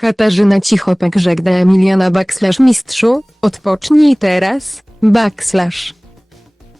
Katarzyna Cichopek żegna Emiliana backslash mistrzu, odpocznij teraz, backslash.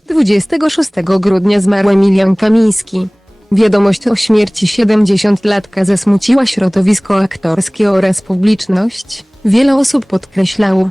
26 grudnia zmarł Emilian Kamiński. Wiadomość o śmierci 70-latka zasmuciła środowisko aktorskie oraz publiczność. Wiele osób podkreślało,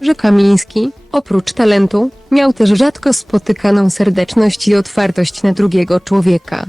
że Kamiński, oprócz talentu, miał też rzadko spotykaną serdeczność i otwartość na drugiego człowieka.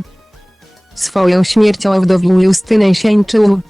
Swoją śmiercią owdowił Justynę Sieńczył.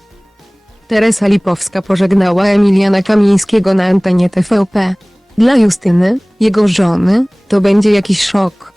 Teresa Lipowska pożegnała Emiliana Kamińskiego na antenie TVP. Dla Justyny, jego żony, to będzie jakiś szok.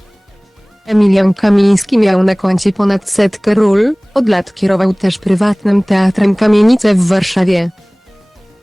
Emilian Kamiński miał na koncie ponad setkę ról, od lat kierował też prywatnym teatrem Kamienice w Warszawie.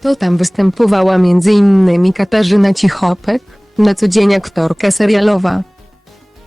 To tam występowała m.in. Katarzyna Cichopek, na co dzień aktorka serialowa,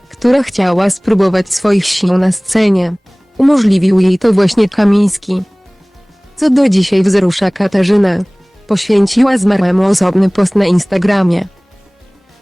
która chciała spróbować swoich sił na scenie. Umożliwił jej to właśnie Kamiński. Co do dzisiaj wzrusza Katarzynę. Poświęciła zmarłemu osobny post na Instagramie.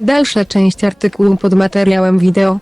Dalsza część artykułu pod materiałem wideo.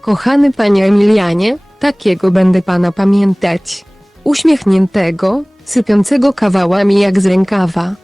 Kochany panie Emilianie, takiego będę pana pamiętać. Uśmiechniętego, sypiącego kawałami jak z rękawa.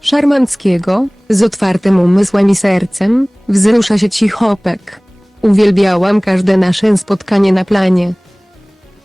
Szarmanckiego, z otwartym umysłem i sercem, wzrusza się cichopek. Uwielbiałam każde nasze spotkanie na planie.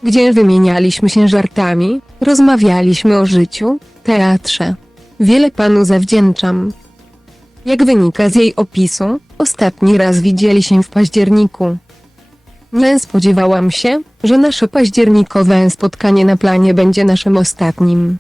Gdzie wymienialiśmy się żartami, rozmawialiśmy o życiu, teatrze. Wiele panu zawdzięczam. Jak wynika z jej opisu, ostatni raz widzieli się w październiku. Nie spodziewałam się, że nasze październikowe spotkanie na planie będzie naszym ostatnim.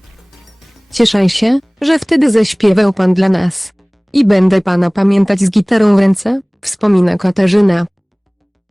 Cieszę się, że wtedy zaśpiewał pan dla nas. I będę pana pamiętać z gitarą w ręce, wspomina Katarzyna.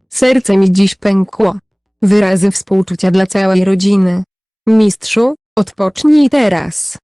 Serce mi dziś pękło. Wyrazy współczucia dla całej rodziny. Mistrzu, odpocznij teraz.